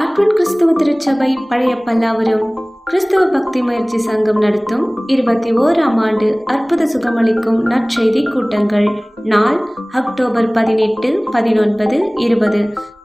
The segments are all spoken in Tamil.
அட்வன் கிறிஸ்துவ திருச்சபை பழைய பல்லாவரம் கிறிஸ்துவ பக்தி முயற்சி சங்கம் நடத்தும் இருபத்தி ஓராம் ஆண்டு அற்புத சுகமளிக்கும் நற்செய்தி கூட்டங்கள். நாள் அக்டோபர் பதினெட்டு பதினொன்பது இருபது.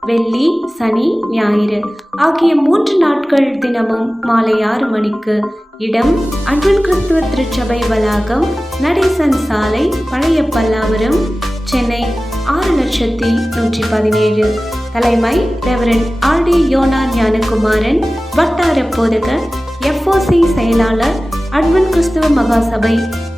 வெள்ளி சனி ஞாயிறு ஆகிய மூன்று நாட்கள் தினமும் மாலை ஆறு மணிக்கு இடம் அட்வன் கிறிஸ்துவ திருச்சபை வளாகம் நடேசன் சாலை பழைய பல்லாவரம் சென்னை ஆறு லட்சத்தி நூற்றி பதினேழு. தலைமை reverend R. D Yona Gnanakumaran வட்டார போதகர் எஃப்ஓசி செயலாளர் அட்வன் கிறிஸ்துவ மகாசபை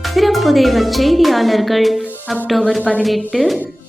சிறப்பு தெய்வ செய்தியாளர்கள் அக்டோபர் பதினெட்டு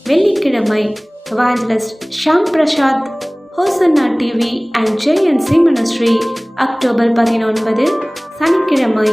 வெள்ளிக்கிழமை evangelist Sham Prasad Hosanna TV and JNC ministry October பதினொன்பது சனிக்கிழமை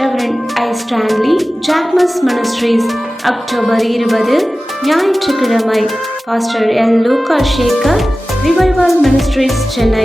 ரெவரண்ட் ஐ ஸ்டான்லி ஜாக்மஸ் மினிஸ்ட்ரீஸ் அக்டோபர் இருபது ஞாயிற்றுக்கிழமை pastor L Luka Shekar revival ministries Chennai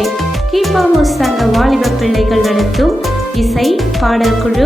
கீபாமோஸ் சங்க வாலிப பிள்ளைகள் நடத்தும் இசை பாடல் குழு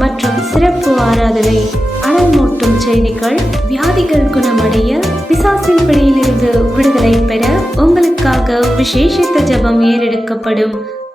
மற்றும் சிறப்பு ஆராதனை. அனல்மூட்டும் செய்திகள் வியாதிகள் குணமடைய பிசாசின் பிடியிலிருந்து விடுதலை பெற உங்களுக்காக விசேஷித்த ஜெபம் ஏறெடுக்கப்படும்.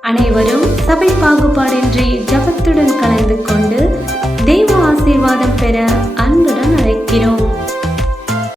அனைவரும் சபை பாகுபாடின்றி ஜபத்துடன் கலந்து கொண்டு